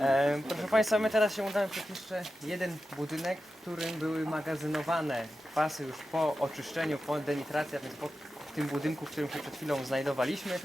E, proszę Państwa, my teraz się udamy przed jeszcze jeden budynek, w którym były magazynowane kwasy już po oczyszczeniu, po denitracji, a więc po tym budynku, w którym się przed chwilą znajdowaliśmy.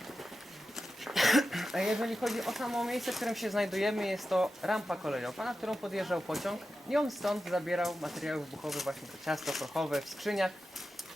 A jeżeli chodzi o samo miejsce, w którym się znajdujemy, jest to rampa kolejowa, na którą podjeżdżał pociąg i on stąd zabierał materiały wybuchowe, właśnie to ciasto prochowe w skrzyniach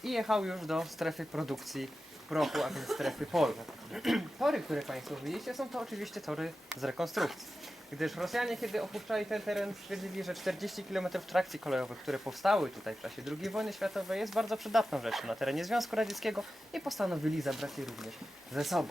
i jechał już do strefy produkcji prochu, a więc strefy polu. Tory, które Państwo widzicie, są to oczywiście tory z rekonstrukcji. Gdyż Rosjanie, kiedy opuszczali ten teren, stwierdzili, że 40 km trakcji kolejowych, które powstały tutaj w czasie II wojny światowej, jest bardzo przydatną rzeczą na terenie Związku Radzieckiego i postanowili zabrać je również ze sobą.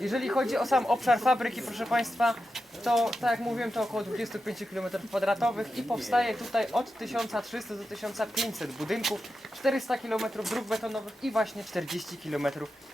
Jeżeli chodzi o sam obszar fabryki, proszę Państwa, to tak jak mówiłem, to około 25 km kwadratowych i powstaje tutaj od 1300 do 1500 budynków, 400 km dróg betonowych i właśnie 40 km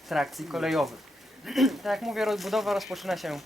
trakcji kolejowych. tak jak mówię, budowa rozpoczyna się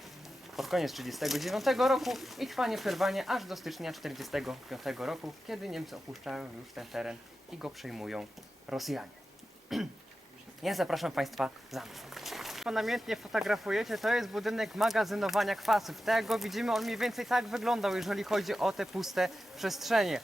pod koniec 1939 roku i trwa nieprzerwanie aż do stycznia 1945 roku, kiedy Niemcy opuszczają już ten teren i go przejmują Rosjanie. Ja zapraszam Państwa za mną. Namiętnie fotografujecie, to jest budynek magazynowania kwasów. Tak jak go widzimy, on mniej więcej tak wyglądał, jeżeli chodzi o te puste przestrzenie.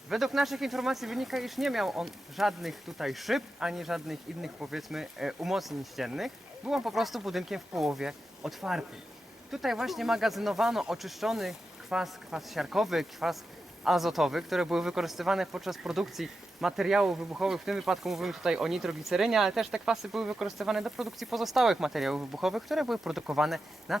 Według naszych informacji wynika, iż nie miał on żadnych tutaj szyb, ani żadnych innych powiedzmy e, umocnień ściennych. Był on po prostu budynkiem w połowie otwartym. Tutaj właśnie magazynowano oczyszczony kwas, kwas siarkowy, kwas azotowy, które były wykorzystywane podczas produkcji materiałów wybuchowych. W tym wypadku mówimy tutaj o nitroglicerynie, ale też te kwasy były wykorzystywane do produkcji pozostałych materiałów wybuchowych, które były produkowane na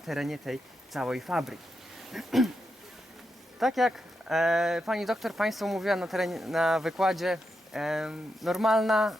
terenie tej całej fabryki. Tak jak e, pani doktor Państwu mówiła na, terenie, na wykładzie, e, normalna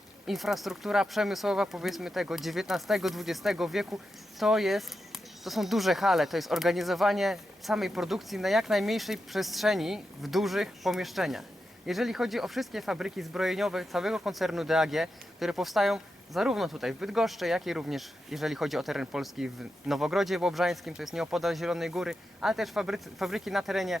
infrastruktura przemysłowa powiedzmy tego XIX-XX wieku to jest, to są duże hale, to jest organizowanie samej produkcji na jak najmniejszej przestrzeni w dużych pomieszczeniach. Jeżeli chodzi o wszystkie fabryki zbrojeniowe całego koncernu DAG, które powstają zarówno tutaj w Bydgoszczy, jak i również jeżeli chodzi o teren Polski w Nowogrodzie Łobrzańskim, to jest nieopodal Zielonej Góry, ale też fabryki na terenie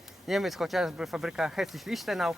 Niemiec, chociażby fabryka Hessisch-Lichtenau,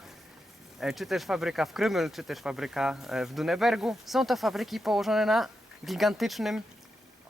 e, czy też fabryka w Kryml, czy też fabryka e, w Dunebergu. Są to fabryki położone na gigantycznym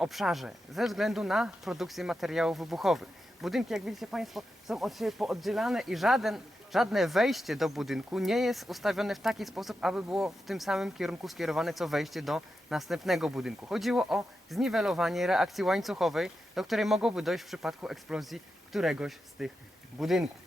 obszarze ze względu na produkcję materiałów wybuchowych. Budynki, jak widzicie Państwo, są od siebie pooddzielane i żaden, żadne wejście do budynku nie jest ustawione w taki sposób, aby było w tym samym kierunku skierowane co wejście do następnego budynku. Chodziło o zniwelowanie reakcji łańcuchowej, do której mogłoby dojść w przypadku eksplozji któregoś z tych budynków.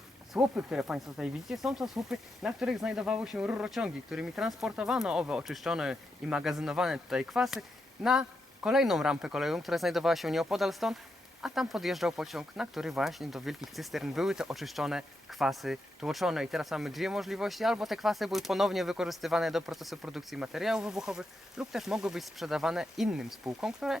Słupy, które Państwo tutaj widzicie, są to słupy, na których znajdowały się rurociągi, którymi transportowano owe oczyszczone i magazynowane tutaj kwasy na kolejną rampę kolejową, która znajdowała się nieopodal stąd, a tam podjeżdżał pociąg, na który właśnie do wielkich cystern były te oczyszczone kwasy tłoczone. I teraz mamy dwie możliwości, albo te kwasy były ponownie wykorzystywane do procesu produkcji materiałów wybuchowych, lub też mogły być sprzedawane innym spółkom, które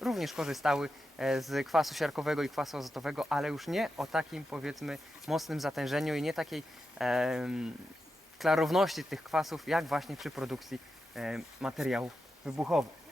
również korzystały e, z kwasu siarkowego i kwasu azotowego, ale już nie o takim powiedzmy mocnym zatężeniu i nie takiej em, klarowności tych kwasów, jak właśnie przy produkcji em, materiałów wybuchowych.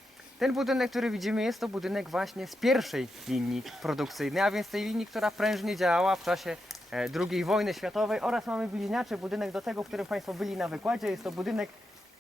Ten budynek, który widzimy, jest to budynek właśnie z pierwszej linii produkcyjnej, a więc tej linii, która prężnie działała w czasie e, II wojny światowej oraz mamy bliźniaczy budynek do tego, w którym Państwo byli na wykładzie. Jest to budynek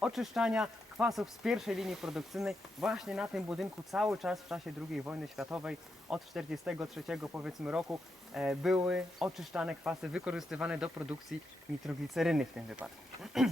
oczyszczania kwasów z pierwszej linii produkcyjnej. Właśnie na tym budynku cały czas w czasie II wojny światowej od 1943 powiedzmy roku e, były oczyszczane kwasy wykorzystywane do produkcji nitrogliceryny w tym wypadku.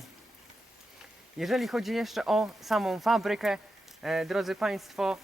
Jeżeli chodzi jeszcze o samą fabrykę, drodzy Państwo,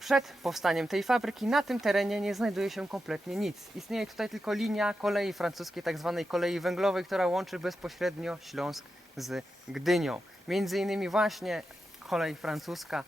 przed powstaniem tej fabryki na tym terenie nie znajduje się kompletnie nic. Istnieje tutaj tylko linia kolei francuskiej, tak zwanej kolei węglowej, która łączy bezpośrednio Śląsk z Gdynią. Między innymi właśnie kolej francuska,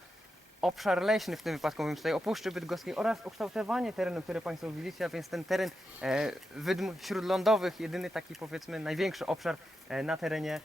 obszar leśny, w tym wypadku mówimy tutaj o Puszczy Bydgoskiej oraz ukształtowanie terenu, które Państwo widzicie, a więc ten teren e, wydm śródlądowych, jedyny taki powiedzmy największy obszar e, na terenie e,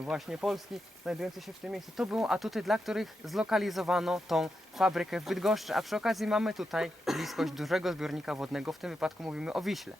właśnie Polski, znajdujący się w tym miejscu. To było atuty, dla których zlokalizowano tą fabrykę w Bydgoszczy, a przy okazji mamy tutaj bliskość dużego zbiornika wodnego, w tym wypadku mówimy o Wiśle.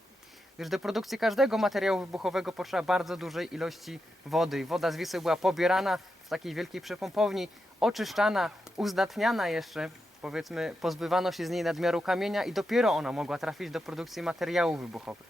Gdyż do produkcji każdego materiału wybuchowego potrzeba bardzo dużej ilości wody. Woda z Wisły była pobierana w takiej wielkiej przepompowni, oczyszczana, uzdatniana jeszcze, powiedzmy, pozbywano się z niej nadmiaru kamienia i dopiero ona mogła trafić do produkcji materiałów wybuchowych.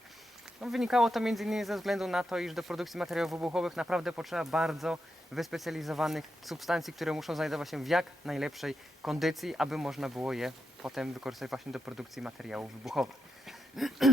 No, wynikało to m.in. ze względu na to, iż do produkcji materiałów wybuchowych naprawdę potrzeba bardzo wyspecjalizowanych substancji, które muszą znajdować się w jak najlepszej kondycji, aby można było je potem wykorzystać właśnie do produkcji materiałów wybuchowych.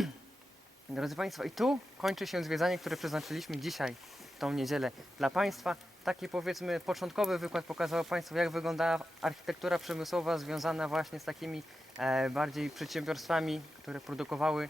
Drodzy Państwo, i tu kończy się zwiedzanie, które przeznaczyliśmy dzisiaj, tą niedzielę dla Państwa. Taki powiedzmy początkowy wykład pokazał Państwu, jak wyglądała architektura przemysłowa związana właśnie z takimi e, bardziej przedsiębiorstwami, które produkowały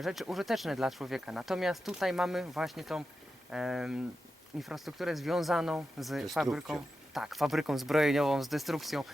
rzeczy użyteczne dla człowieka. Natomiast tutaj mamy właśnie tą em, infrastrukturę związaną z fabryką. Tak, fabryką zbrojeniową, z destrukcją,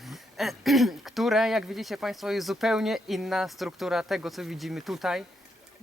które, jak widzicie Państwo, jest zupełnie inna struktura tego, co widzimy tutaj,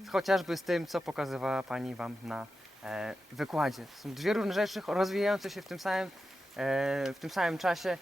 chociażby z tym, co pokazywała Pani Wam na e, wykładzie. Są dwie różne rzeczy rozwijające się w tym samym, e, w tym samym czasie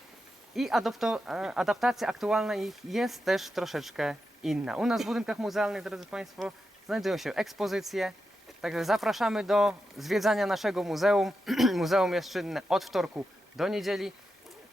i e, adaptacja aktualna ich jest też troszeczkę inna. U nas w budynkach muzealnych, drodzy Państwo, znajdują się ekspozycje, także zapraszamy do zwiedzania naszego muzeum. muzeum jest czynne od wtorku do niedzieli.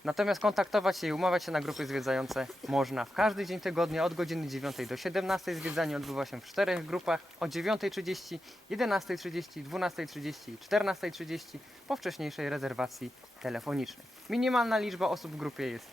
Natomiast kontaktować się i umawiać się na grupy zwiedzające można w każdy dzień tygodnia od godziny 9 do 17. Zwiedzanie odbywa się w czterech grupach o 9.30, 11.30, 12.30 i 14.30 po wcześniejszej rezerwacji telefonicznej. Minimalna liczba osób w grupie jest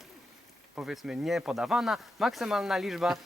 powiedzmy nie podawana. Maksymalna liczba,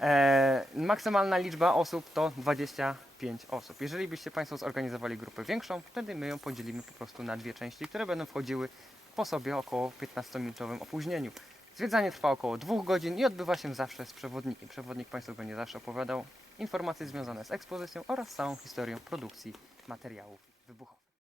e, maksymalna liczba osób to 25 osób. Jeżeli byście Państwo zorganizowali grupę większą, wtedy my ją podzielimy po prostu na dwie części, które będą wchodziły po sobie około 15-minutowym opóźnieniu. Zwiedzanie trwa około 2 godzin i odbywa się zawsze z przewodnikiem. Przewodnik Państwu będzie zawsze opowiadał informacje związane z ekspozycją oraz całą historią produkcji materiałów wybuchowych.